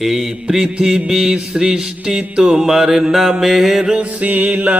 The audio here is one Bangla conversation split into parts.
এই পৃথিবী সৃষ্টি তোমার নামে রুসিলায়।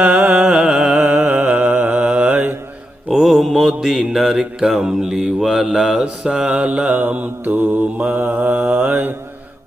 ও মদিনার কামলিওয়ালা, সালাম তোমায়।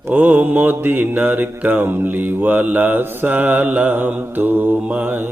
ও মদিনার কামলিওয়ালা, সালাম তোমায়।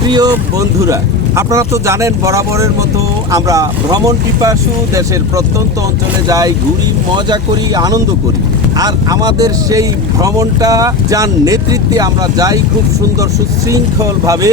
প্রিয় বন্ধুরা, আপনারা তো জানেন বরাবরের মতো আমরা ভ্রমণ পিপাসু দেশের প্রত্যন্ত অঞ্চলে যাই, ঘুরি, মজা করি, আনন্দ করি। আর আমাদের সেই ভ্রমণটা, যার নেতৃত্বে আমরা যাই খুব সুন্দর সুশৃঙ্খলভাবে,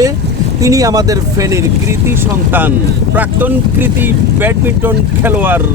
তিনি আমাদের ফেনীর কৃতি সন্তান, প্রাক্তন কৃতি ব্যাডমিন্টন খেলোয়াড়,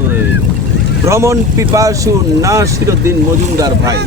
ভ্রমণ পিপাসু নাসিরুদ্দিন মজুমদার ভাই।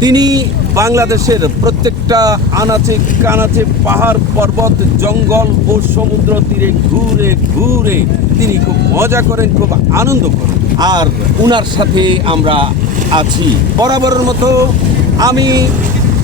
তিনি বাংলাদেশের প্রত্যেকটা আনাচে কানাচে পাহাড়, পর্বত, জঙ্গল ও সমুদ্র তীরে ঘুরে ঘুরে তিনি খুব মজা করেন, খুব আনন্দ করেন। আর উনার সাথে আমরা আছি। বরাবরের মতো আমি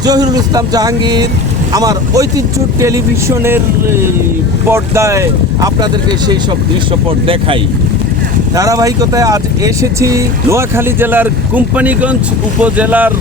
জহিরুল ইসলাম জাহাঙ্গীর, আমার ঐতিহ্য টেলিভিশনের পর্দায় আপনাদেরকে সেই সব দৃশ্যপট দেখাই। ধারাবাহিকতায় আজ এসেছি নোয়াখালী জেলার কোম্পানিগঞ্জ উপজেলার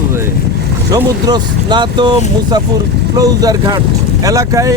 সমুদ্র স্নাত মুসাফুর ক্লোজার ঘাট এলাকায়।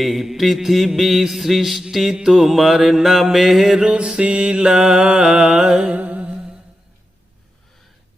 এই পৃথিবী সৃষ্টি তোমার নামে রুসিলায়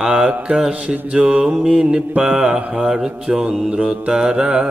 আকাশ জমিন, পাহাড়, চন্দ্র, তারা।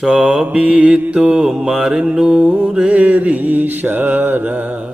সবই তোমার নূরের ইশারা।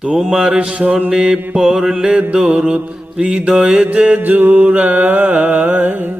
তোমার শোনে পড়লে দরুদ, হৃদয়ে যে জোড়ায়।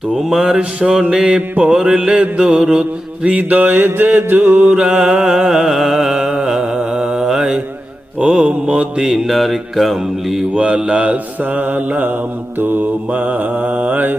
তোমার শোনে পড়লে দরুদ, হৃদয়ে যে জোড়ায়। ও মদিনার কামলিওয়ালা সালাম তোমায়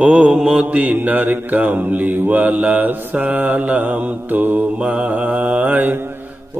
ও মদিনার কামলিওয়ালা সালাম তোমায়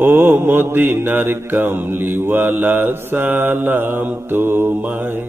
ও মদিনার কামলিওয়ালা সালাম তোমায়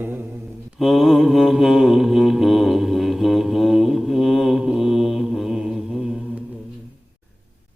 হুম হুম হুম হুম হুম হুম হুম হুম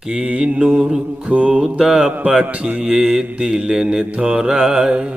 কি নূর খোদা পাঠিয়ে দিলেন ধরায়?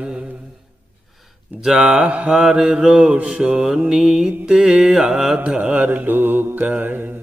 যাহার রোশনীতে আধার লোকায়,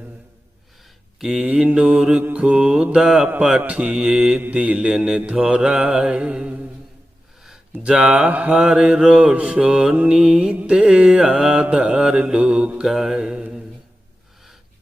কি নূর খোদা পাঠিয়ে দিলেন ধরায়? যাহার রোশনীতে আধার লোকায়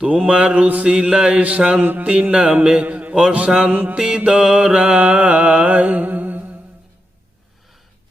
তোমার উসিলায় শান্তি নামে অশান্তি দরায়।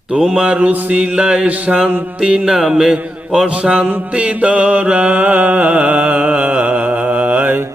তোমার উসিলায় শান্তি নামে অশান্তি দরায়।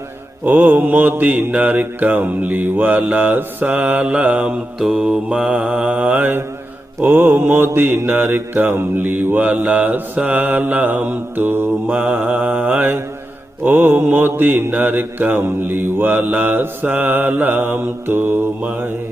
ও মদিনার কামলিওয়ালা, সালাম তোমায়। ও মদিনার কামলিওয়ালা, সালাম তোমায়। ও মদিনার কামলিওয়ালা সালাম তোমায়।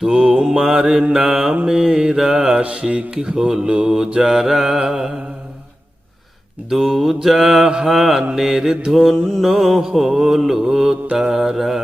তোমার নামে রাশিক হলো যারা দুজাহানের ধন্য হলো তারা।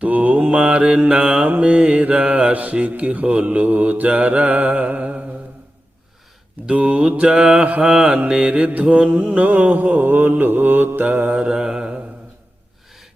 তোমার নামে আশিক হলো যারা। দুজাহানের ধন্য হলো তারা।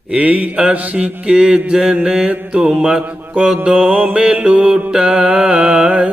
এই আশিকে জেনে তোমার কদমে লুটায়।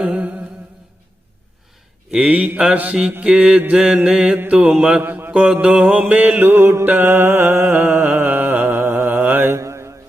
এই আশিকে জেনে তোমার কদমে লুটায়।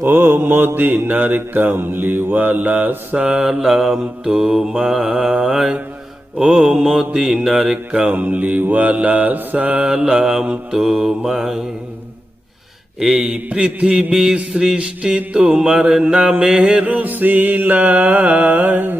ও মদিনার কামলিওয়ালা, সালাম তোমায়। ও মদিনার কামলিওয়ালা, সালাম তোমায়। এই পৃথিবী সৃষ্টি তোমার নামে রুসিলায়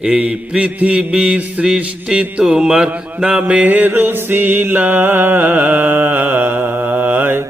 এই পৃথিবী সৃষ্টি তোমার নামে রুসিলায়